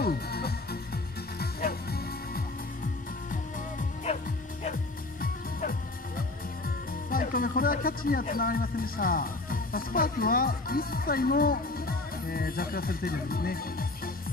さあ1投目これはキャッチにはつながりませんでした。スパークは一切の、えー、ジャックラセルテリアですね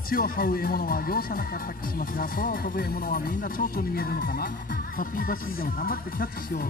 地を這う獲物は容赦なくアタックしますが空を飛ぶ獲物はみんな蝶々に見えるのかな？パピーバシーでも頑張ってキャッチしよう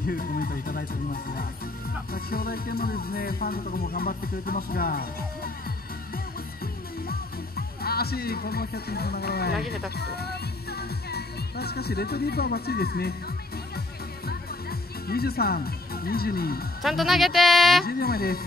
というコメントをいただいておりますが先ほど意見のですねファンとかも頑張ってくれてますがしこのキャッチにつながらない。投げ下手くそしかしレトリーバーバッチリですね。23、22、ちゃんと投げて。20秒前です。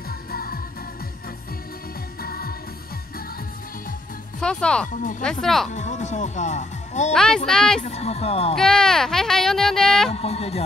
そうそう。ナイススロー。どうでしょうか？ナイスナイス。グー。はいはい呼んで呼んで。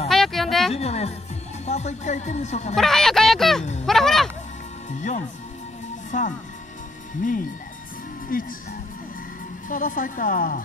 早く呼んで。10秒です。スタート1回いけるでしょうかね。ほら早く早く。ほらほら。4、3、2、1さあラスト入った